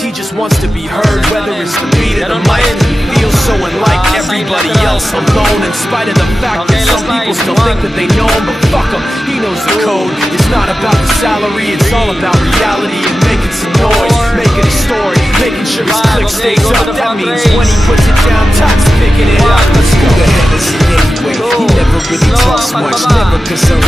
he just wants to be heard Whether it's defeated or might, he feels so unlike everybody else Alone in spite of the fact that some people still think that they know him But fuck him, he knows the code. It's not about the salary, it's all about reality And making some noise, making a story Making sure his click stays up. That means when he puts it down, Tox picking it up. Let's go. The hell is he anyway? He never really talks much Never concerns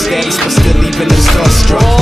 status, but still even him starstruck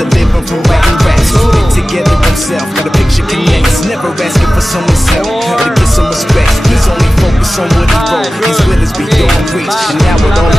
him cause he makes a from writing raps. Put it together himself, got a picture connects, never asking for someone's help or to get some respect. He's only focused on what he wrote. His is beyond reach, and now it all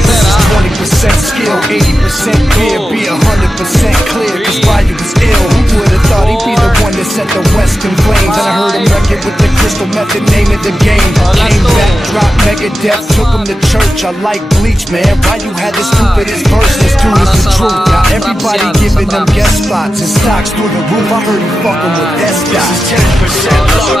crystal method, name of the game. Came back, dropped Megadeth, took him to church. I like bleach, man. Why you had the stupidest verse? This dude is the truth. Now everybody giving them guest spots and stocks through the roof. I heard he fucking with This S-Dot. is 10% luck,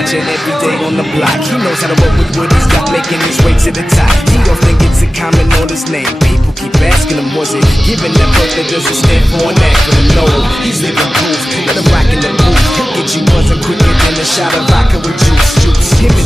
He's everyday on the block. He knows how to work with wood. He's got making his way to the top. He don't think it's a comment on his name. People keep asking him, was it given that birth that doesn't stand for an acronym? No, he's living proof. Let him rock in the booth. He'll get you buzzing quicker than a shot of vodka with juice. Juice.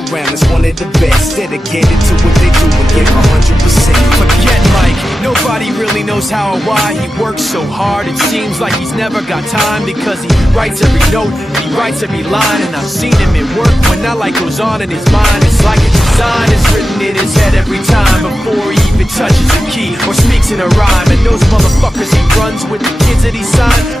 Around as one of the best. Dedicated to what they do and give 100%. Forget Mike, nobody really knows how or why he works so hard It seems like he's never got time because he writes every note, he writes every line And I've seen him at work when that light goes on in his mind It's like a design is written in his head every time Before he even touches a key or speaks in a rhyme And those motherfuckers he runs with the kids that he signed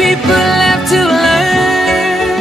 people have to learn.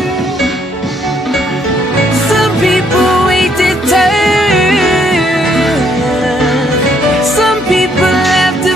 Some people wait. Some people have to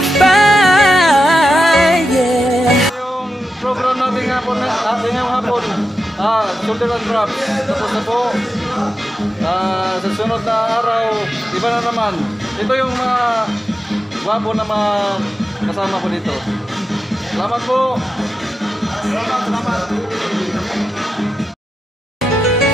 hapon, ah, ah. Ito yung mga gwapo na mga kasama ko dito. Salamat po!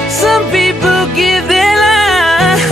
Some people give their life.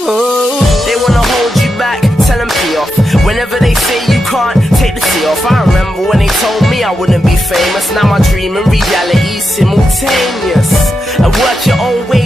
Oh. They wanna hold you back, tell them pee off. Whenever they say you can't take the T off. I remember when they told me I wouldn't be famous. Now my dream and reality simultaneous. And work your own way